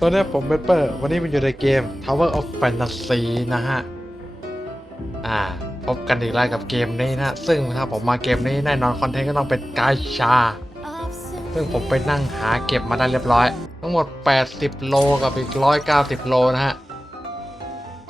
ตอนนี้ผมเบเปอร์วันนี้มันอยู่ในเกม Tower of Fantasy นะฮะ อ่า พบกันอีกแล้วกับเกมนี้นะ ซึ่งถ้าผมมาเกมนี้แน่นอนคอนเทนต์ก็ต้องเป็นกาชา ซึ่งผมไปนั่งหาเก็บมาได้เรียบร้อย ทั้งหมด 80 โลกับอีก 190 โลนะฮะ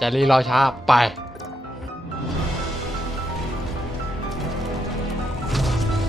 จะรีรอช้าไป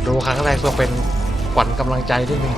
ดูครั้งแรกเพื่อเป็นขวัญกำลังใจนิดนึง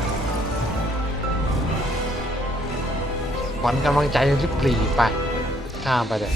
ขวัญกำลังใจริบหรี่ไป ข้ามไปเลย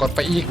กดไปอีก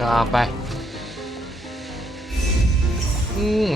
ข้ามไป อืม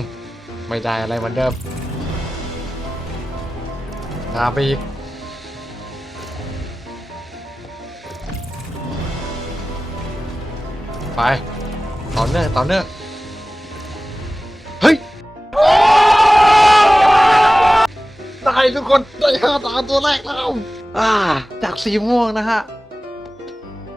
ไม่ได้อะไรเหมือนเดิมข้ามไปอีกไป ต่อเนื่องต่อเนื่อง ได้ทุกคนได้ห้าดาวตัวแรกแล้วอ่า จากสีม่วงนะฮะ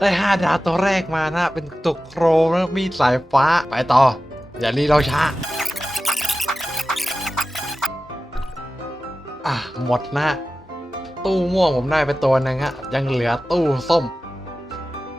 ได้ห้าดาวตัวแรกมานะ เป็นตัวโครมแล้วมีสายฟ้าไปต่อ อย่ารีเราช้า อะ หมดนะ ตู้ม่วงผมได้ไปตัวหนึงฮะ ยังเหลือตู้ส้ม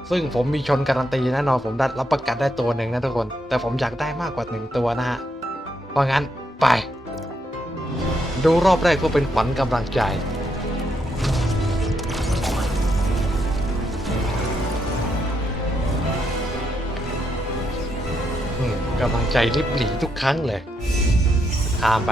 ซึ่งผมมีชนการันตีแน่นอนผมได้รับประกันได้ตัวหนึ่งนะทุกคน แต่ผมอยากได้มากกว่าหนึ่งตัวนะฮะเพราะงั้นไป ดูรอบแรกเพื่อเป็นขวัญกำลังใจ กำลังใจริบหรี่ทุกครั้งเลยขามไป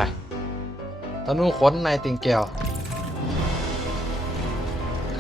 ธนูขนในติงเกล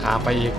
ข้ามไปอีก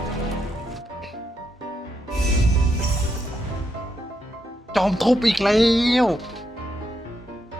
จอมทุบอีกแล้ว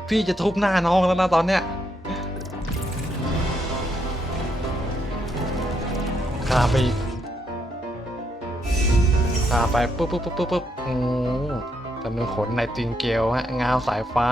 พี่จะทุบหน้าน้องแล้วนะตอนเนี้ยาไปอีกข้าไปปุ๊บปุ๊บปุ๊บปุ๊บปุ๊บอืมจำนวนขนในติงเกลฮะงาวสายฟ้า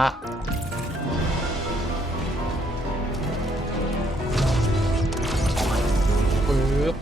ปึ๊บ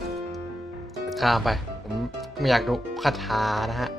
ข้ามไป ผมไม่อยากดูคาถานะฮะ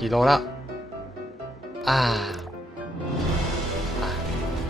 กี่โลแล้ว อ่า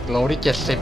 โลที่เจ็ดสิบ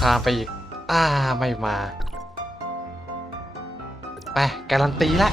ข้ามไปอีก อ่า ไม่มา ไปการันตีละ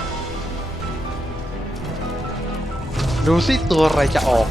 ดูสิตัวอะไรจะออก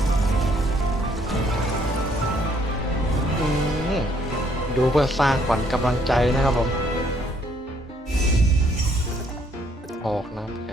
อดูเพื่อสร้างขวัญกำลังใจนะครับผม ออกนะแก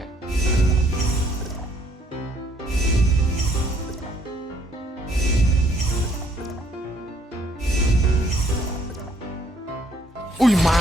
อุ้ยมา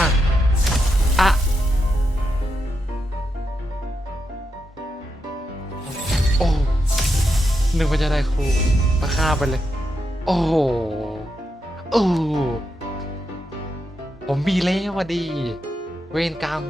นึกว่าจะได้ครูมาฆ่าไปเลย โอ้โหโอ้ผมมีแล้ววะดี เวรกรรม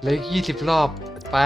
เหลยยี่สิบรอบ ไป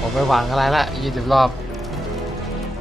ผมไปหวังอะไรละยี่สิบรอบ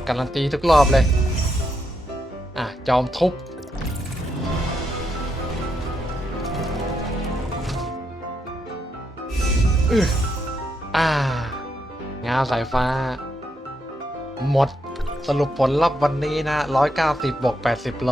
การันตีทุกรอบเลย อะ จอมทุบอืออ่า งาสายฟ้า หมด สรุปผลลัพธ์วันนี้นะ190บวก80โล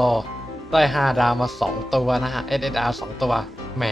ได้ 5 ดาวมา 2 ตัวนะฮะ SSR 2 ตัวแหม่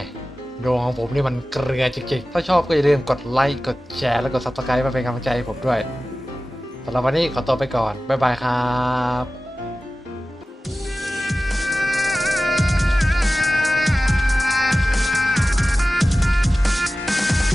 ดวงของผมนี่มันเกลือจริงๆ ถ้าชอบก็อย่าลืมกดไลค์ กดแชร์ แล้วกด Subscribe มาเป็นกำลังใจให้ผมด้วยสำหรับวันนี้ขอตัวไปก่อน บ๊ายบายครับ